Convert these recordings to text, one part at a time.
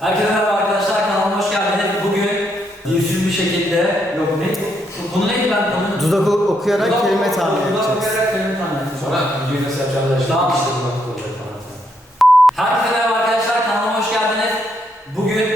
Herkese merhaba arkadaşlar kanalıma hoş geldiniz. Bugün dinsüz bir şekilde yok ne? Bu- Bunu neydi ben konu? Dudak o- okuyarak kelime tahmin Dudak edeceğiz. okuyarak kelime tahmin edeceğiz. Sonra videoyu nasıl yapacağım da. Tamam. işte bunu kuracak. Herkese merhaba arkadaşlar kanalıma hoş geldiniz. Bugün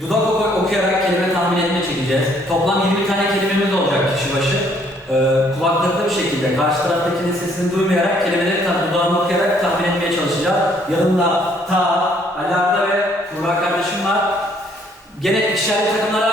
dudak okuyarak kelime tahmin etme çekeceğiz. Toplam 20 tane kelimemiz olacak kişi başı. Ee, kulaklıklı bir şekilde karşı taraftakinin sesini duymayarak kelimeleri tam dudağını okuyarak tahmin etmeye çalışacağız. Yanımda ta, alaka ve Gene ikişerli takımlara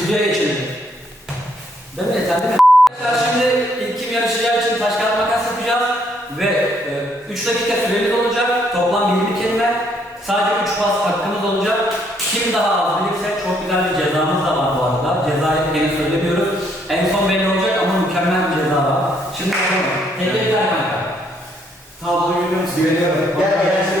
Güveniyorum. Gel enerji.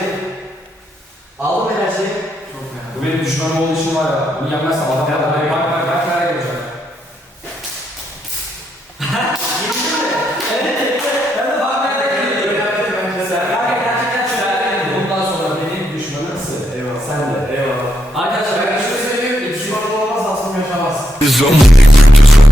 Aldım enerji. Çok fena. Bu benim düşmanım olduğu için var ya. Bunu yapmazsa Allah ya. Bak bak bak bak nereye gelecek.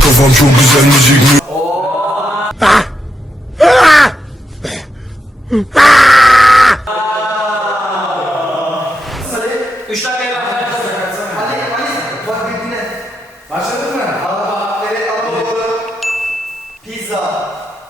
Kafam çok güzel müzik mi? Ah! Ah! ah! Sayı 3 dakikaya bak. Ali, bak bir dinle. Mı? Aa, evet, abla doğru.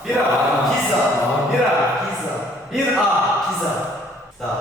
Bir A. Pizza. Bir A. Pizza. Bir A. Pizza.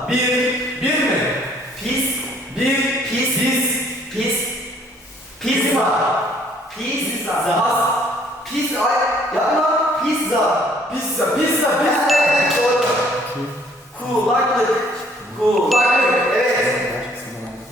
Bir, bir mi? Piz. Bir, piz. Piz. Piz. Pizza. Pizza. Pizza. Pizza. Yapma. Pizza. Pizza. Pizza. Pizza. Kulaklık. Kulaklık. Evet.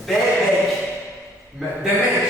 Bebek. Demek.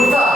정답!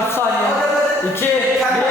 40 saniye. 2, 1.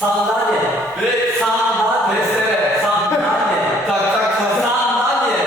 Sandalye. Ve sandalye. Mesele. Sandalye. tak tak tak. Sandalye.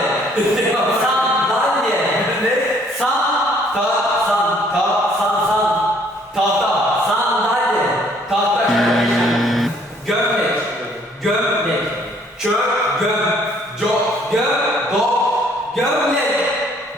sandalye. ne? San. Ta. San. Ta. San. San. Tahta. Sandalye. Tahta. Gömlek. Gömlek. Çöp. Göm. Co. Göm. Do. Gömlek.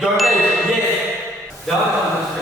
Gömlek. Yes. Devam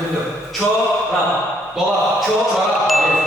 edelim. Çorap. Dolap. Çorap. Yes.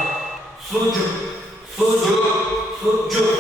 Sucuk. Fujo, fujo.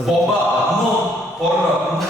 lazım. Bomba, mum, porno.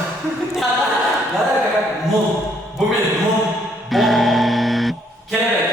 ne alaka? Mum, bu bir mum, bom. Kelebek,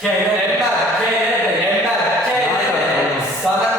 kelebek, ember, kelebek, ember, kelebek. Sana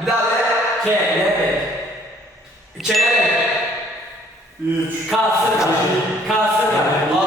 bir daha de kelebek. Kelebek. Üç. Kasırga, kasırga.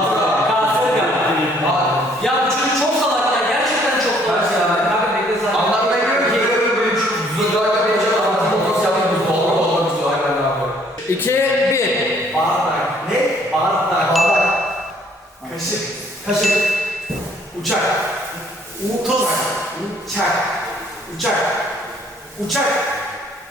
Uçak.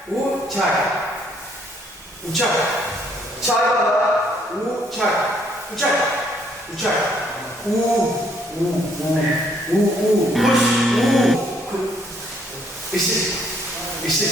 Uçak. Uçak. Çaybala. Uçak. Uçak. Uçak. U. U. U. U. U. Kuş. U. Işık. Işık.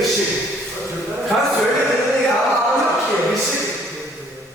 Işık. Kan söyledin ya anladım ki. Işık.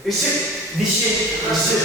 Işık. Dişi. Işık.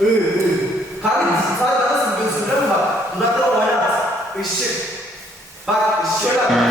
I. I. Kanka sadece nasıl gözünde mi bak? Dudaklar oynat. Işık. Bak should.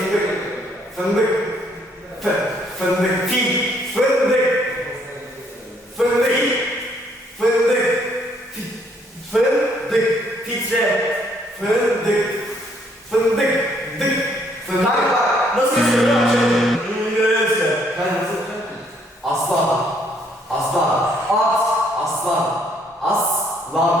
love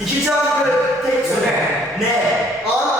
İkinci harfleri tek söyle. Ne? An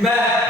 Man.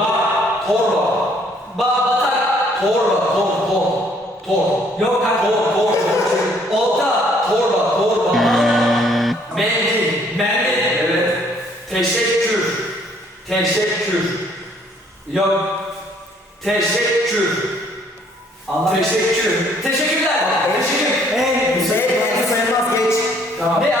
Allah Teşekkür. Teşekkürler. Teşekkür. En güzel en sayılmaz geç. Tamam. Ne ya?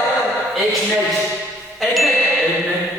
Ekmek. Ekmek. Ekmek.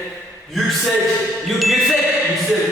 Yüksek. Yük yüksek. Yüksek.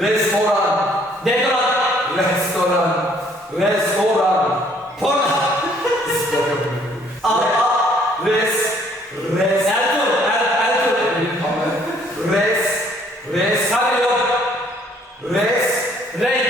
Restoran. Dekoran. Restoran. Restoran. Porno. Al. Res. Res. Ertuğ. Er, Ertuğ. Res. Res. Res. Res. Res.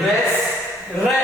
Res. Res.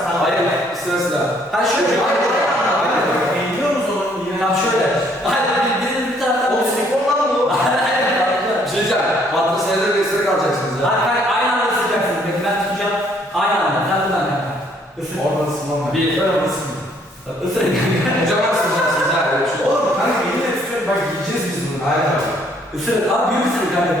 Üstelik abi büyük kısmı kanka